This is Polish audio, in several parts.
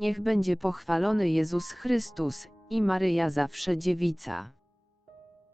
Niech będzie pochwalony Jezus Chrystus i Maryja zawsze dziewica.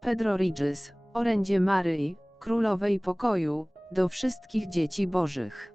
Pedro Ridges, orędzie Maryi, Królowej Pokoju, do wszystkich dzieci Bożych.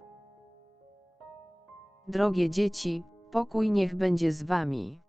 Drogie dzieci, pokój niech będzie z wami.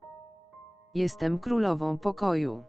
Jestem królową pokoju.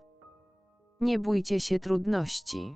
Nie bójcie się trudności.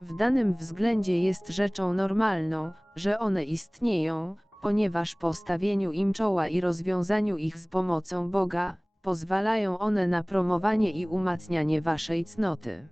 W danym względzie jest rzeczą normalną, że one istnieją, ponieważ postawieniu im czoła i rozwiązaniu ich z pomocą Boga, pozwalają one na promowanie i umacnianie waszej cnoty.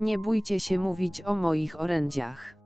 Nie bójcie się mówić o moich orędziach.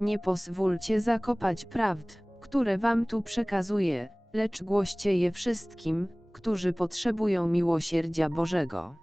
Nie pozwólcie zakopać prawd, które wam tu przekazuję, lecz głoście je wszystkim, którzy potrzebują miłosierdzia Bożego.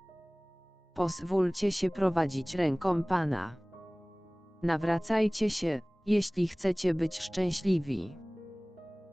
Pozwólcie się prowadzić ręką Pana. Nawracajcie się, jeśli chcecie być szczęśliwi.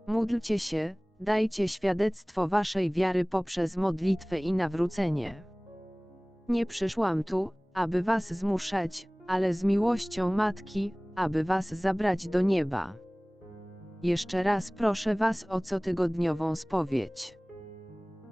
Módlcie się, dajcie świadectwo waszej wiary poprzez modlitwę i nawrócenie. Nie przyszłam tu, aby was zmuszać, ale z miłością Matki, aby was zabrać do nieba. Jeszcze raz proszę was o cotygodniową spowiedź.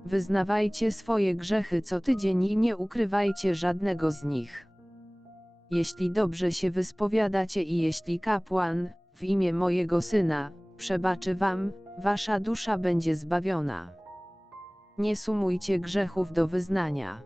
Wyznawajcie swoje grzechy co tydzień i nie ukrywajcie żadnego z nich. Jeśli dobrze się wyspowiadacie i jeśli kapłan, w imię mojego syna, przebaczy wam, wasza dusza będzie zbawiona. Nie sumujcie grzechów do wyznania.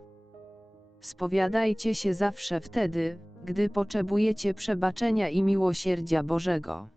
Spowiadajcie się zawsze wtedy, gdy potrzebujecie przebaczenia i miłosierdzia Bożego.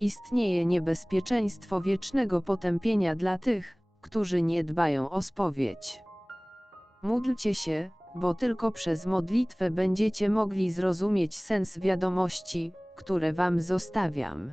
Istnieje niebezpieczeństwo wiecznego potępienia dla tych, którzy nie dbają o spowiedź. Módlcie się, bo tylko przez modlitwę będziecie mogli zrozumieć sens wiadomości, które wam zostawiam.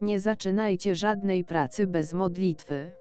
Nie zaczynajcie żadnej pracy bez modlitwy.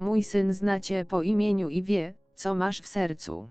Mój syn znacie po imieniu i wie, co masz w sercu.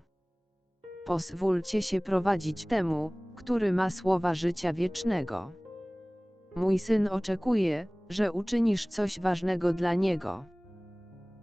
Pozwólcie się prowadzić temu, który ma słowa życia wiecznego. Mój syn oczekuje, że uczynisz coś ważnego dla niego.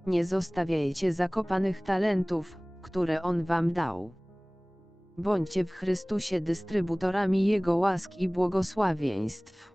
Nie zostawiajcie zakopanych talentów, które on wam dał. Bądźcie w Chrystusie dystrybutorami Jego łask i błogosławieństw.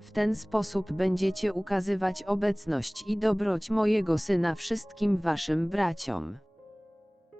W ten sposób będziecie ukazywać obecność i dobroć mojego Syna wszystkim waszym braciom.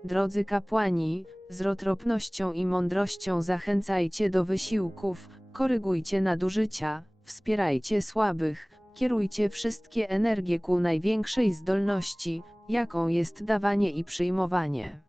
Drodzy kapłani, z roztropnością i mądrością zachęcajcie do wysiłków, korygujcie nadużycia, wspierajcie słabych, kierujcie wszystkie energie ku największej zdolności, jaką jest dawanie i przyjmowanie.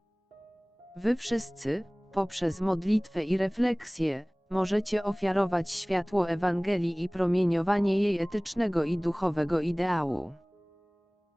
Wy wszyscy, poprzez modlitwę i refleksję, możecie ofiarować światło Ewangelii i promieniowanie jej etycznego i duchowego ideału.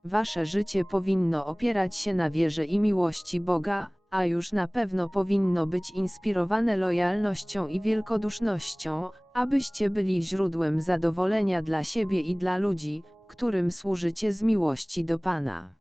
Wasze życie powinno opierać się na wierze i miłości Boga, a już na pewno powinno być inspirowane lojalnością i wielkodusznością, abyście byli źródłem zadowolenia dla siebie i dla ludzi, którym służycie z miłości do Pana.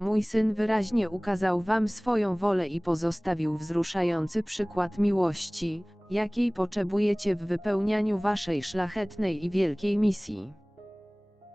Mój syn wyraźnie ukazał wam swoją wolę i pozostawił wzruszający przykład miłości, jakiej potrzebujecie w wypełnianiu waszej szlachetnej i wielkiej misji.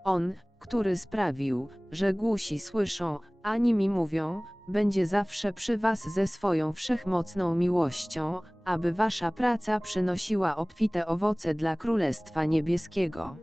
On, który sprawił, że głusi słyszą, a nimi mówią, będzie zawsze przy was ze swoją wszechmocną miłością, aby wasza praca przynosiła obfite owoce dla Królestwa Niebieskiego.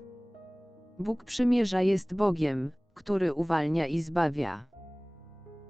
Bóg przymierza jest Bogiem, który uwalnia i zbawia.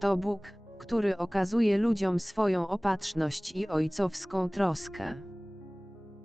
To Bóg, który okazuje ludziom swoją opatrzność i ojcowską troskę.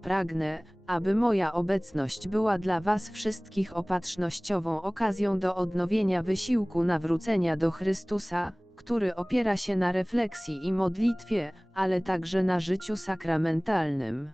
Pragnę, aby moja obecność była dla Was wszystkich opatrznościową okazją do odnowienia wysiłku nawrócenia do Chrystusa, który opiera się na refleksji i modlitwie, ale także na życiu sakramentalnym.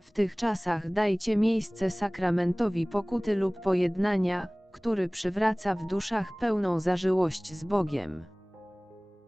W tych czasach dajcie miejsce sakramentowi pokuty lub pojednania, który przywraca w duszach pełną zażyłość z Bogiem.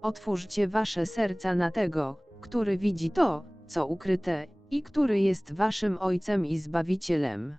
Otwórzcie wasze serca na tego, który widzi to, co ukryte, i który jest waszym Ojcem i Zbawicielem.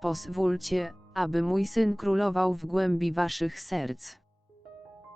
Pozwólcie, aby mój Syn królował w głębi waszych serc.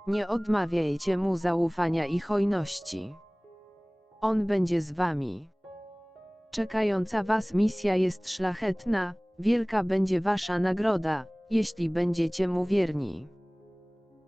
Nie odmawiajcie Mu zaufania i hojności. On będzie z wami. Czekająca was misja jest szlachetna, wielka będzie wasza nagroda, jeśli będziecie Mu wierni.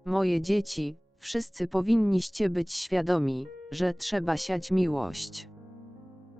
Moje dzieci, wszyscy powinniście być świadomi, że trzeba siać miłość.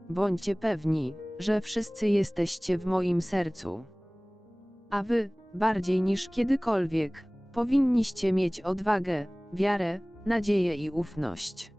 Bądźcie pewni, że wszyscy jesteście w moim sercu. A wy, bardziej niż kiedykolwiek, powinniście mieć odwagę, wiarę, nadzieję i ufność.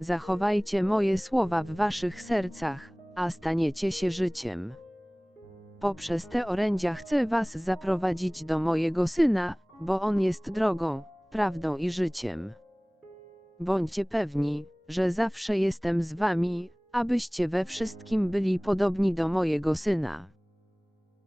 Zachowajcie moje słowa w waszych sercach, a staniecie się życiem. Poprzez te orędzia chcę was zaprowadzić do mojego syna, bo on jest drogą, prawdą i życiem. Bądźcie pewni, że zawsze jestem z wami, abyście we wszystkim byli podobni do mojego syna.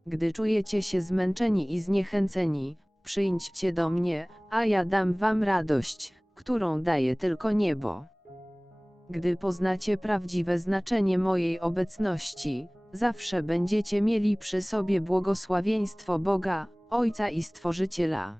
Gdy czujecie się zmęczeni i zniechęceni, przyjdźcie do mnie, a ja dam wam radość, którą daje tylko niebo. Gdy poznacie prawdziwe znaczenie mojej obecności, zawsze będziecie mieli przy sobie błogosławieństwo Boga, Ojca i Stworzyciela.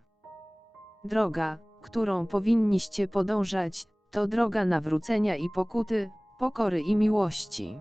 Droga, którą powinniście podążać, to droga nawrócenia i pokuty, pokory i miłości.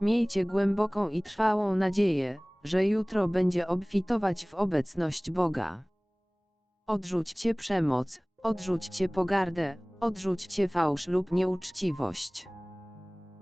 Miejcie głęboką i trwałą nadzieję, że jutro będzie obfitować w obecność Boga. Odrzućcie przemoc, odrzućcie pogardę, odrzućcie fałsz lub nieuczciwość.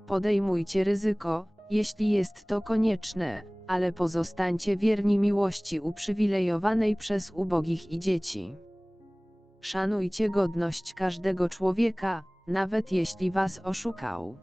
Podejmujcie ryzyko, jeśli jest to konieczne, ale pozostańcie wierni miłości uprzywilejowanej przez ubogich i dzieci. Szanujcie godność każdego człowieka, nawet jeśli was oszukał.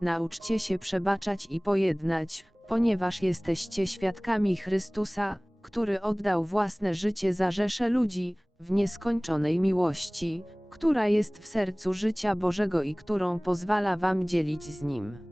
Nauczcie się przebaczać i pojednać, ponieważ jesteście świadkami Chrystusa, który oddał własne życie za rzesze ludzi, w nieskończonej miłości, która jest w sercu życia Bożego i którą pozwala wam dzielić z Nim.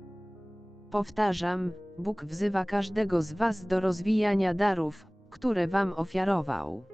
Powtarzam, Bóg wzywa każdego z was do rozwijania darów, które wam ofiarował.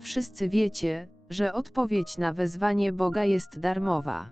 Wszyscy wiecie, że odpowiedź na wezwanie Boga jest darmowa.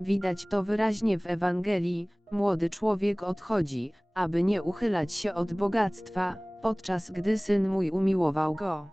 Widać to wyraźnie w Ewangelii, młody człowiek odchodzi, aby nie uchylać się od bogactwa, podczas gdy syn mój umiłował go.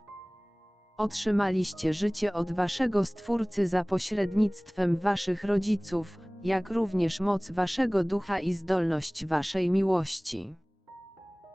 Otrzymaliście życie od waszego Stwórcy za pośrednictwem waszych rodziców, jak również moc waszego ducha i zdolność waszej miłości.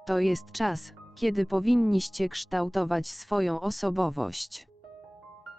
To jest czas, kiedy powinniście kształtować swoją osobowość.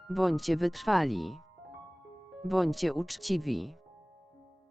Bądźcie wytrwali. Bądźcie uczciwi.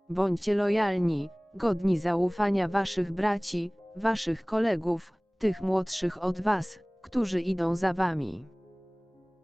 Bądźcie lojalni, godni zaufania waszych braci, waszych kolegów, tych młodszych od was, którzy idą za wami.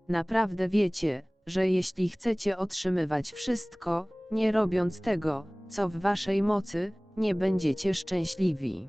Naprawdę wiecie, że jeśli chcecie otrzymywać wszystko, nie robiąc tego, co w waszej mocy, nie będziecie szczęśliwi.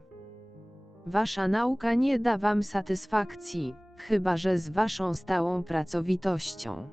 Wasza nauka nie da wam satysfakcji, chyba że z waszą stałą pracowitością.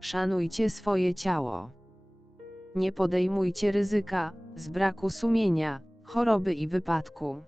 Szanujcie swoje ciało. Nie podejmujcie ryzyka, z braku sumienia, choroby i wypadku.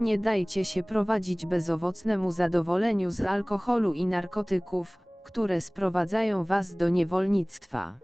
Nie dajcie się prowadzić bezowocnemu zadowoleniu z alkoholu i narkotyków, które sprowadzają was do niewolnictwa.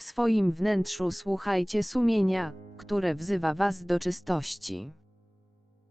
W swoim wnętrzu słuchajcie sumienia, które wzywa was do czystości.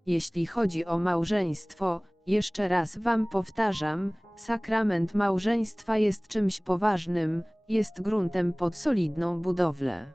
Jeśli chodzi o małżeństwo, jeszcze raz wam powtarzam, sakrament małżeństwa jest czymś poważnym, jest gruntem pod solidną budowlę.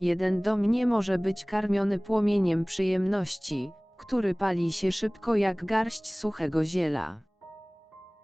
Jeden dom nie może być karmiony płomieniem przyjemności, który pali się szybko jak garść suchego ziela.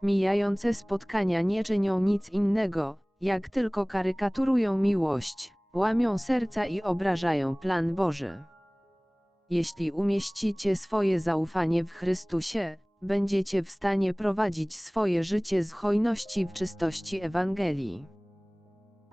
Mijające spotkania nie czynią nic innego, jak tylko karykaturują miłość, łamią serca i obrażają plan Boży. Jeśli umieścicie swoje zaufanie w Chrystusie, będziecie w stanie prowadzić swoje życie z hojności w czystości Ewangelii.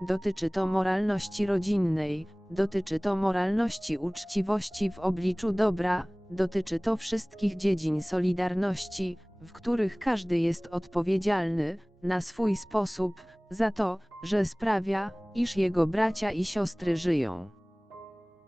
Dotyczy to moralności rodzinnej, dotyczy to moralności uczciwości w obliczu dobra, dotyczy to wszystkich dziedzin solidarności, w których każdy jest odpowiedzialny, na swój sposób, za to, że sprawia, iż jego bracia i siostry żyją.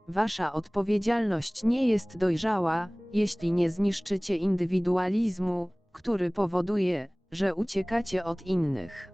Wasza odpowiedzialność nie jest dojrzała, jeśli nie zniszczycie indywidualizmu, który powoduje, że uciekacie od innych.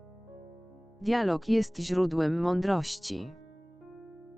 Dialog jest źródłem mądrości.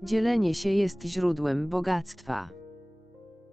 Dzielenie się jest źródłem bogactwa.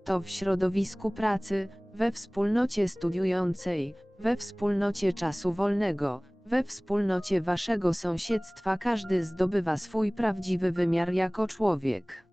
To w środowisku pracy, we wspólnocie studiującej, we wspólnocie czasu wolnego, we wspólnocie waszego sąsiedztwa każdy zdobywa swój prawdziwy wymiar jako człowiek.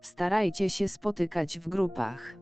Starajcie się spotykać w grupach.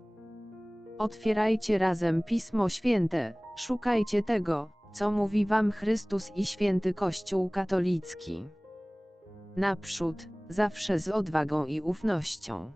Otwierajcie razem Pismo Święte, szukajcie tego, co mówi wam Chrystus i święty Kościół katolicki. Naprzód, zawsze z odwagą i ufnością.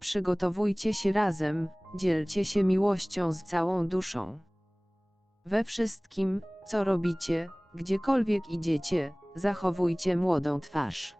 Przygotowujcie się razem, dzielcie się miłością z całą duszą. We wszystkim, co robicie, gdziekolwiek idziecie, zachowujcie młodą twarz.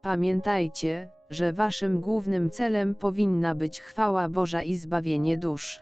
Pamiętajcie, że waszym głównym celem powinna być chwała Boża i zbawienie dusz.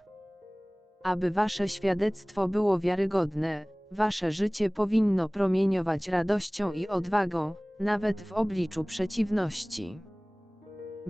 Aby wasze świadectwo było wiarygodne, wasze życie powinno promieniować radością i odwagą, nawet w obliczu przeciwności.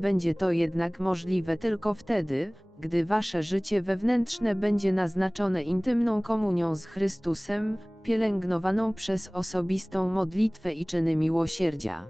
Będzie to jednak możliwe tylko wtedy, gdy wasze życie wewnętrzne będzie naznaczone intymną komunią z Chrystusem, pielęgnowaną przez osobistą modlitwę i czyny miłosierdzia.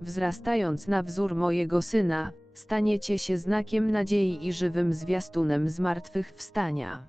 Wzrastając na wzór mojego syna, staniecie się znakiem nadziei i żywym zwiastunem zmartwychwstania.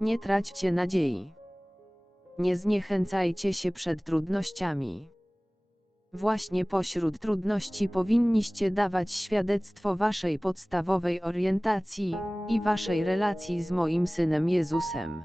Nie traćcie nadziei. Nie zniechęcajcie się przed trudnościami. Właśnie pośród trudności powinniście dawać świadectwo waszej podstawowej orientacji i waszej relacji z moim synem Jezusem.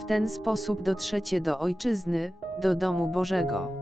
W ten sposób dotrzecie do ojczyzny, do domu Bożego.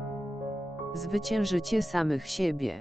Zwyciężycie samych siebie.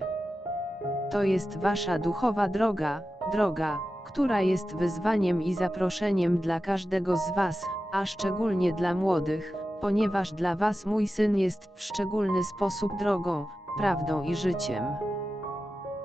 To jest wasza duchowa droga, droga, która jest wyzwaniem i zaproszeniem dla każdego z was, a szczególnie dla młodych, ponieważ dla was mój syn jest w szczególny sposób drogą, prawdą i życiem.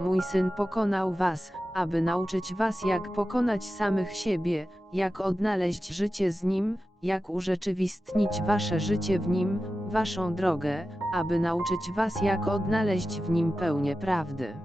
Mój syn pokonał was, aby nauczyć was jak pokonać samych siebie, jak odnaleźć życie z nim, jak urzeczywistnić wasze życie w nim, waszą drogę, aby nauczyć was jak odnaleźć w nim pełnię prawdy.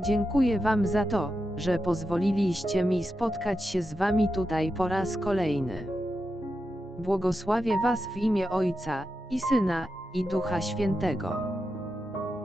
Dziękuję wam za to, że pozwoliliście mi spotkać się z wami tutaj po raz kolejny. Błogosławię was w imię Ojca, i Syna, i Ducha Świętego.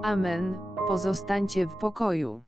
Amen, pozostańcie w pokoju.